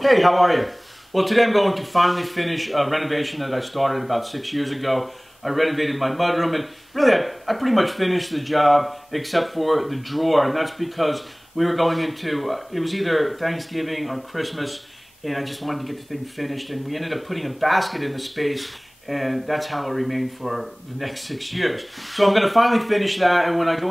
Hey, how are you? Well, today I'm going to finally finish a renovation that I started about six years ago. I renovated my mudroom and really I, I pretty much finished the job except for the drawer and that's because we were going into, uh, it was either Thanksgiving or Christmas and I just wanted to get the thing finished and we ended up putting a basket in the space and that's how it remained for the next six years. So I'm going to finally finish that and when I go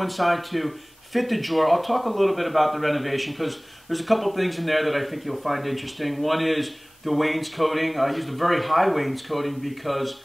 inside to fit the drawer, I'll talk a little bit about the renovation because there's a couple things in there that I think you'll find interesting. One is the wainscoting. I used a very high wainscoting because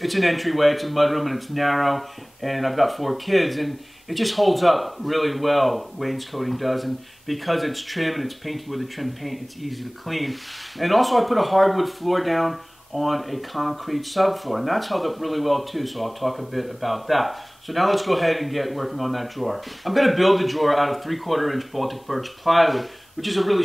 it's an entryway, it's a mudroom and it's narrow and I've got four kids and it just holds up really well, wainscoting does, and because it's trim and it's painted with a trim paint, it's easy to clean. And also I put a hardwood floor down on a concrete subfloor, and that's held up really well too, so I'll talk a bit about that. So now let's go ahead and get working on that drawer. I'm going to build the drawer out of 3 quarter inch Baltic birch plywood, which is a really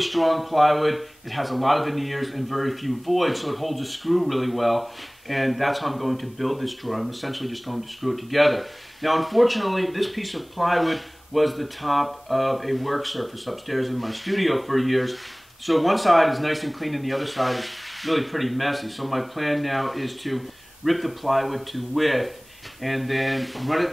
strong plywood. It has a lot of veneers and very few voids, so it holds a screw really well, and that's how I'm going to build this drawer. I'm essentially just going to screw it together. Now unfortunately, this piece of plywood was the top of a work surface upstairs in my studio for years, so one side is nice and clean and the other side is really pretty messy. So my plan now is to rip the plywood to width and then run it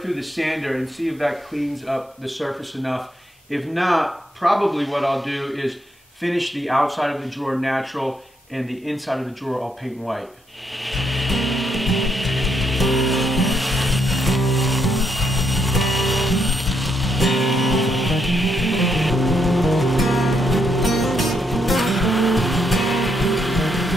through the sander and see if that cleans up the surface enough. If not, probably what I'll do is finish the outside of the drawer natural and the inside of the drawer I'll paint white.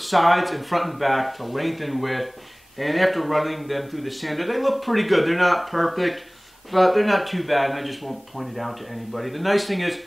Sides and front and back to length and width. And after running them through the sander, they look pretty good. They're not perfect, but they're not too bad, and I just won't point it out to anybody. The nice thing is,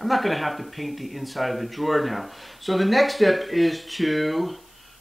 I'm not going to have to paint the inside of the drawer now. So the next step is to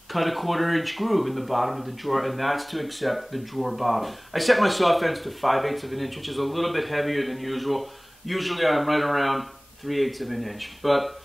cut a quarter inch groove in the bottom of the drawer, and that's to accept the drawer bottom. I set my saw fence to 5 eighths of an inch, which is a little bit heavier than usual. Usually I'm right around 3 eighths of an inch, but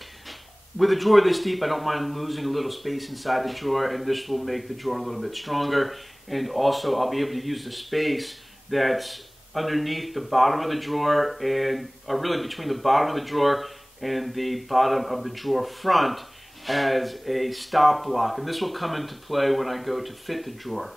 with a drawer this deep, I don't mind losing a little space inside the drawer, and this will make the drawer a little bit stronger. And also, I'll be able to use the space that's underneath the bottom of the drawer and or really between the bottom of the drawer and the bottom of the drawer front as a stop block. And this will come into play when I go to fit the drawer.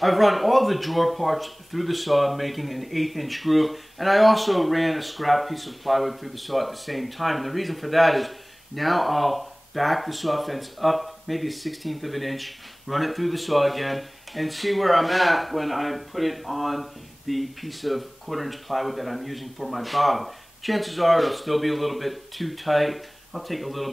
I've run all the drawer parts through the saw making an eighth inch groove and I also ran a scrap piece of plywood through the saw at the same time and the reason for that is now I'll back the saw fence up maybe a 16th of an inch, run it through the saw again and see where I'm at when I put it on the piece of quarter inch plywood that I'm using for my bottom. Chances are it'll still be a little bit too tight. I'll take a little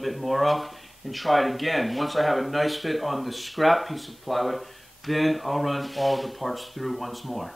bit more off and try it again. Once I have a nice fit on the scrap piece of plywood, then I'll run all the parts through once more.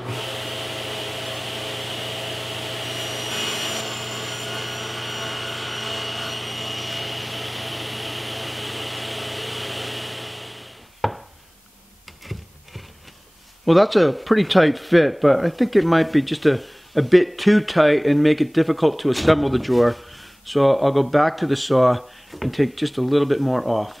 Well, that's a pretty tight fit, but I think it might be just a, a bit too tight and make it difficult to assemble the drawer. So I'll go back to the saw and take just a little bit more off.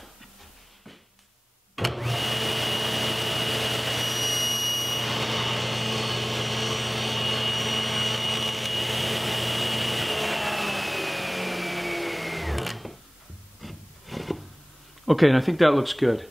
Okay, and I think that looks good.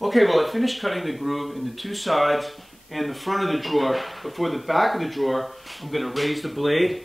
Okay, well I finished cutting the groove in the two sides and the front of the drawer. But for the back of the drawer, I'm going to raise the blade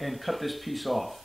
and cut this piece off.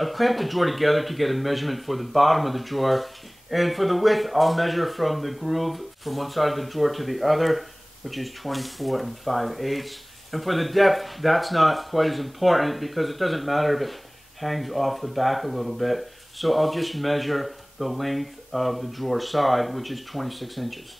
I've clamped the drawer together to get a measurement for the bottom of the drawer. And for the width, I'll measure from the groove from one side of the drawer to the other, which is 24 and 5 eighths. And for the depth, that's not quite as important because it doesn't matter if it hangs off the back a little bit. So I'll just measure the length of the drawer side, which is 26 inches.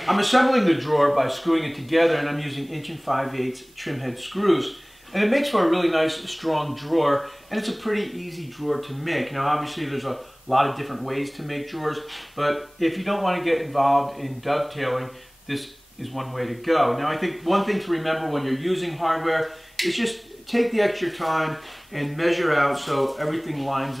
I'm assembling the drawer by screwing it together and I'm using inch and 5 eighths trim head screws. And it makes for a really nice strong drawer and it's a pretty easy drawer to make. Now obviously there's a lot of different ways to make drawers, but if you don't want to get involved in dovetailing, this is one way to go. Now I think one thing to remember when you're using hardware is just take the extra time and measure out so everything lines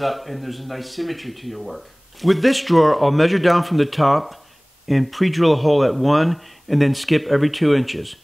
up and there's a nice symmetry to your work. With this drawer, I'll measure down from the top and pre-drill a hole at one and then skip every two inches.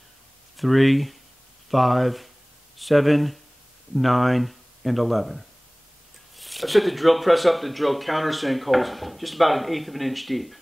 Three, five, seven, nine, and 11. I've set the drill press up to drill countersink holes just about an eighth of an inch deep.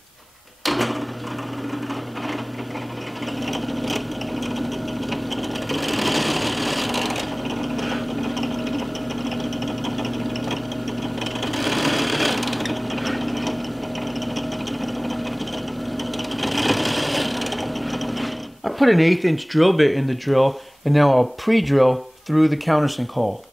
I put an eighth inch drill bit in the drill and now I'll pre-drill through the countersink hole.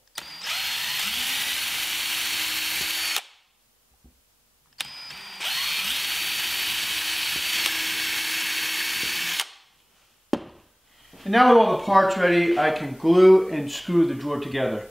And now with all the parts ready, I can glue and screw the drawer together.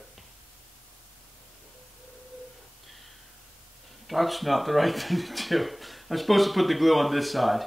That's not the right thing to do. I'm supposed to put the glue on this side.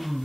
Hmm.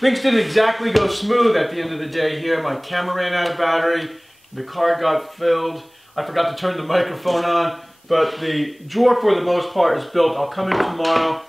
Things didn't exactly go smooth at the end of the day here. My camera ran out of battery, the card got filled, I forgot to turn the microphone on, but the drawer for the most part is built. I'll come in tomorrow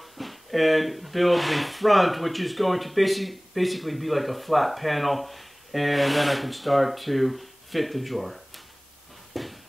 and build the front, which is going to basic, basically be like a flat panel, and then I can start to fit the drawer.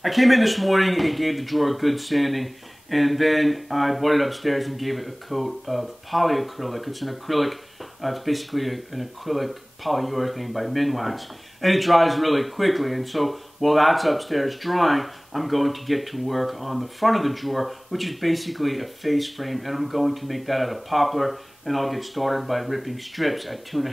I came in this morning and gave the drawer a good sanding, and then I brought it upstairs and gave it a coat of polyacrylic. It's an acrylic, uh, it's basically a, an acrylic polyurethane by Minwax, and it dries really quickly, and so while that's upstairs drying, I'm going to get to work on the front of the drawer, which is basically a face frame, and I'm going to make that out of poplar, and I'll get started by ripping strips at two and a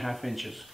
half inches.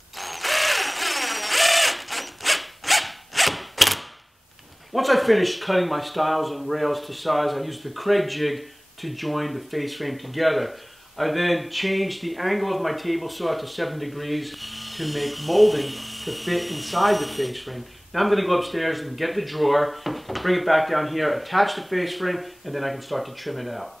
Once I finished cutting my stiles and rails to size, I used the Kreg jig to join the face frame together. I then changed the angle of my table saw to 7 degrees to make molding to fit inside the face frame. Now I'm going to go upstairs and get the drawer, bring it back down here, attach the face frame, and then I can start to trim it out.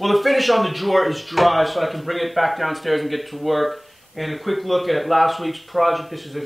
Well, the finish on the drawer is dry, so I can bring it back downstairs and get to work. And a quick look at last week's project. This is a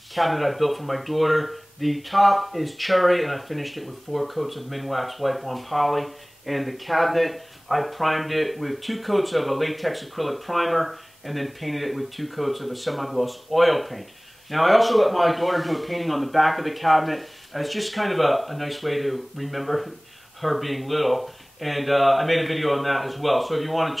cabinet I built for my daughter. The top is cherry and I finished it with four coats of Minwax Wipe On Poly. And the cabinet, I primed it with two coats of a latex acrylic primer and then painted it with two coats of a semi-gloss oil paint. Now I also let my daughter do a painting on the back of the cabinet. It's just kind of a, a nice way to remember her being little. And uh, I made a video on that as well. So if you want to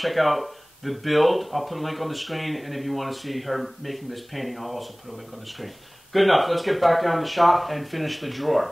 check out the build, I'll put a link on the screen. And if you want to see her making this painting, I'll also put a link on the screen. Good enough. Let's get back down the shop and finish the drawer.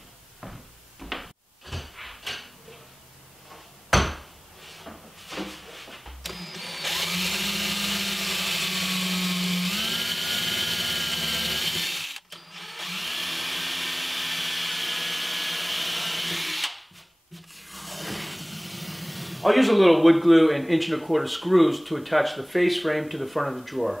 I'll use a little wood glue and inch and a quarter screws to attach the face frame to the front of the drawer.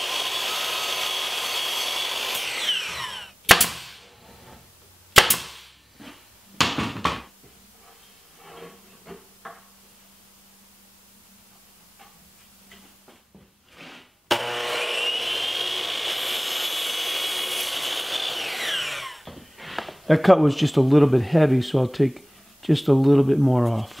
That cut was just a little bit heavy, so I'll take just a little bit more off.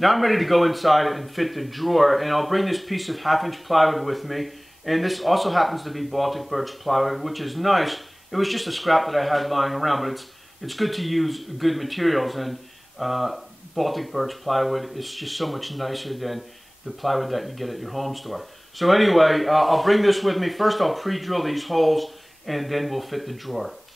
Now I'm ready to go inside and fit the drawer and I'll bring this piece of half inch plywood with me and this also happens to be Baltic birch plywood which is nice. It was just a scrap that I had lying around but it's it's good to use good materials and uh, Baltic birch plywood is just so much nicer than the plywood that you get at your home store. So anyway, uh, I'll bring this with me. First I'll pre-drill these holes and then we'll fit the drawer.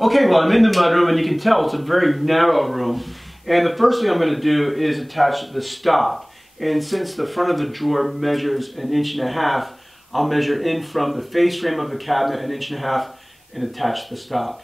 Okay, well I'm in the mudroom and you can tell it's a very narrow room. And the first thing I'm going to do is attach the stop. And since the front of the drawer measures an inch and a half, I'll measure in from the face frame of the cabinet an inch and a half and attach the stop.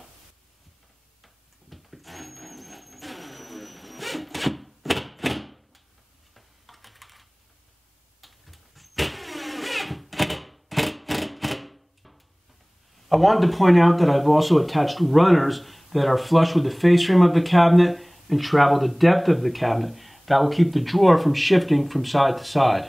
I wanted to point out that I've also attached runners that are flush with the face frame of the cabinet and travel the depth of the cabinet. That will keep the drawer from shifting from side to side.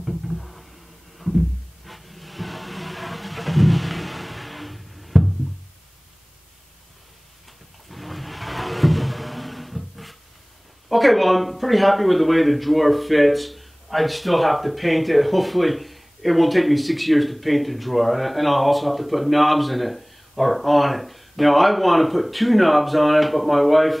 Okay, well I'm pretty happy with the way the drawer fits. I still have to paint it. Hopefully it won't take me six years to paint the drawer and I'll also have to put knobs in it or on it. Now I want to put two knobs on it but my wife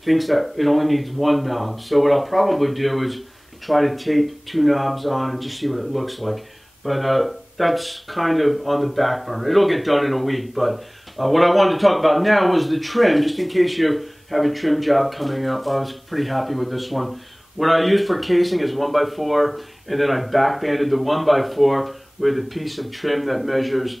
thinks that it only needs one knob. So what I'll probably do is try to tape two knobs on and just see what it looks like. But uh, that's kind of on the back burner. It'll get done in a week but uh, what I wanted to talk about now was the trim just in case you have a trim job coming up. I was pretty happy with this one. What I used for casing is 1x4 and then I backbanded the 1x4 with a piece of trim that measures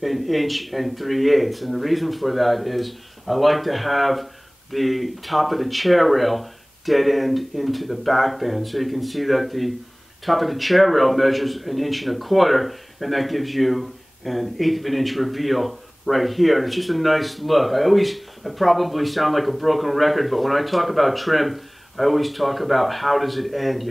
an inch and 3 eighths. And the reason for that is I like to have the top of the chair rail dead end into the back band. So you can see that the top of the chair rail measures an inch and a quarter and that gives you an eighth of an inch reveal right here. And it's just a nice look. I always, I probably sound like a broken record, but when I talk about trim, I always talk about how does it end. You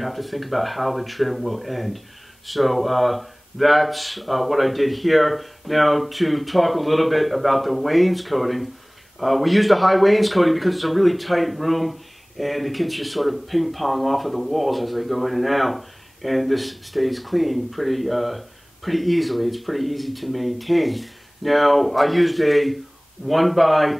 have to think about how the trim will end. So uh, that's uh, what I did here. Now to talk a little bit about the wainscoting. Uh, we used a high wainscoting because it's a really tight room and the kids just sort of ping pong off of the walls as they go in and out. And this stays clean pretty, uh, pretty easily. It's pretty easy to maintain. Now, I used a one by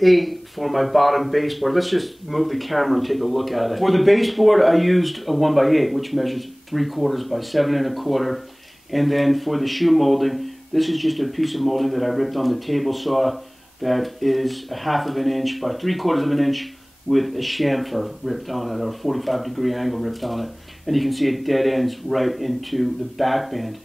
eight for my bottom baseboard. Let's just move the camera and take a look at it. For the baseboard, I used a one by eight, which measures three quarters by seven and a quarter. And then for the shoe molding, this is just a piece of molding that I ripped on the table saw that is a half of an inch by three quarters of an inch with a chamfer ripped on it or a 45 degree angle ripped on it. And you can see it dead ends right into the back band.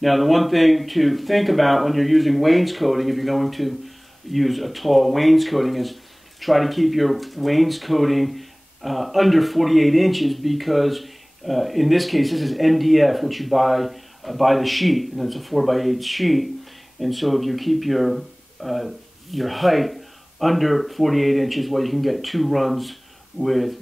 Now the one thing to think about when you're using wainscoting, if you're going to use a tall wainscoting, is try to keep your wainscoting uh, under 48 inches because uh, in this case this is MDF which you buy uh, by the sheet and it's a 4 by 8 sheet and so if you keep your uh, your height under 48 inches well you can get two runs with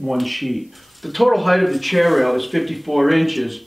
one sheet. The total height of the chair rail is 54 inches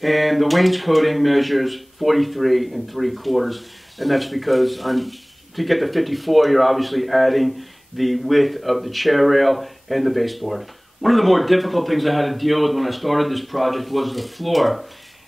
and the wainscoting measures 43 and 3 quarters and that's because I'm to get the 54 you're obviously adding the width of the chair rail and the baseboard. One of the more difficult things I had to deal with when I started this project was the floor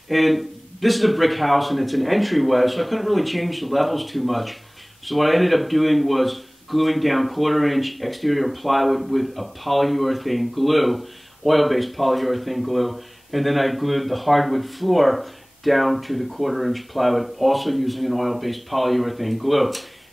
and this is a brick house and it's an entryway so I couldn't really change the levels too much so what I ended up doing was gluing down quarter inch exterior plywood with a polyurethane glue oil-based polyurethane glue and then I glued the hardwood floor down to the quarter inch plywood, also using an oil-based polyurethane glue.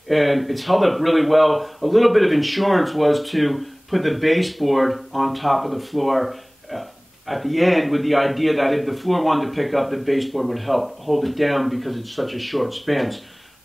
And it's held up really well. A little bit of insurance was to put the baseboard on top of the floor uh, at the end with the idea that if the floor wanted to pick up, the baseboard would help hold it down because it's such a short span.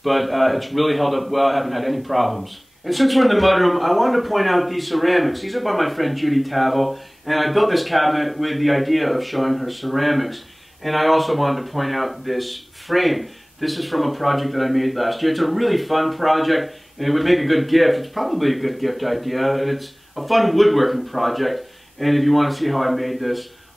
But uh, it's really held up well, I haven't had any problems. And since we're in the mudroom, I wanted to point out these ceramics. These are by my friend Judy Tavel, and I built this cabinet with the idea of showing her ceramics. And I also wanted to point out this frame. This is from a project that I made last year. It's a really fun project, and it would make a good gift. It's probably a good gift idea, and it's a fun woodworking project. And if you want to see how I made this,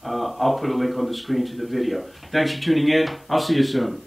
uh, I'll put a link on the screen to the video. Thanks for tuning in. I'll see you soon.